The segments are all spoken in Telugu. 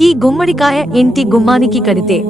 ఈ గుమ్మడికాయ ఇంటి గుమ్మానికి కడితే.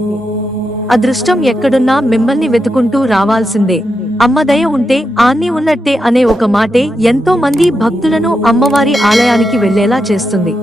అదృష్టం ఎక్కడున్నా మిమ్మల్ని వెతుకుంటూ రావాల్సిందే. అమ్మదయ ఉంటే ఆన్ని ఉన్నట్టే అనే ఒక మాటే ఎంతో మంది భక్తులను అమ్మవారి ఆలయానికి వెళ్ళేలా చేస్తుంది.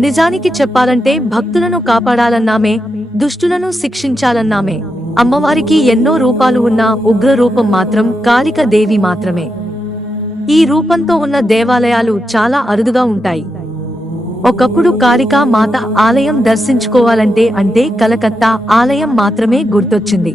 నిజానికి చెప్పాలంటే భక్తులను కాపాడాలన్నామే దుష్టులను శిక్షించాలన్నామే. అమ్మవారికి ఎన్నో రూపాలు ఉన్న ఉగ్ర రూపం మాత్రం కాళిక దేవి మాత్రమే. ఈ రూపంతో ఉన్న దేవాలయాలు చాలా అరుదుగా ఉంటాయి. ఒకప్పుడు కాళికా మాత ఆలయం దర్శించుకోవాలంటే అంటే కలకత్తా ఆలయం మాత్రమే గుర్తొచ్చింది.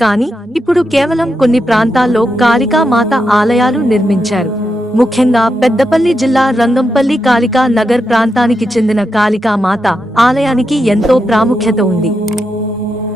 కానీ ఇప్పుడు కేవలం కొన్ని ప్రాంతాల్లో కాళికా మాత ఆలయాలు నిర్మించారు. ముఖ్యంగా పెద్దపల్లి జిల్లా రంగంపల్లి కాళికా నగర్ ప్రాంతానికి చెందిన కాళికా మాత ఆలయానికి ఎంతో ప్రాముఖ్యత ఉంది.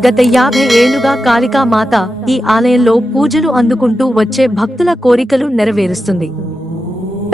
గత యాభై ఏళ్ళుగా కాళికా మాత ఈ ఆలయంలో పూజలు అందుకుంటూ వచ్చే భక్తుల కోరికలు నెరవేరుస్తుంది.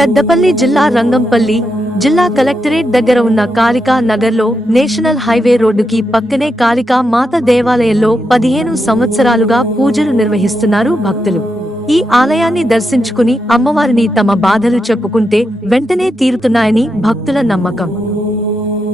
పెద్దపల్లి జిల్లా రంగంపల్లి జిల్లా కలెక్టరేట్ దగ్గర ఉన్న కాళికా నగర్లో నేషనల్ హైవే రోడ్డుకి పక్కనే కాళికా మాత దేవాలయంలో పదిహేను సంవత్సరాలుగా పూజలు నిర్వహిస్తున్నారు భక్తులు. ఈ ఆలయాన్ని దర్శించుకుని అమ్మవారిని తమ బాధలు చెప్పుకుంటే వెంటనే తీరుతున్నాయని భక్తుల నమ్మకం.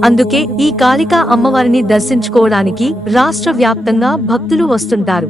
అందుకే ఈ కాళికా అమ్మవారిని దర్శించుకోవడానికి రాష్ట్ర వ్యాప్తంగా భక్తులు వస్తుంటారు.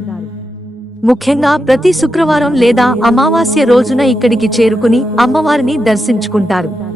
ముఖ్యంగా ప్రతి శుక్రవారం లేదా అమావాస్య రోజున ఇక్కడికి చేరుకుని అమ్మవారిని దర్శించుకుంటారు.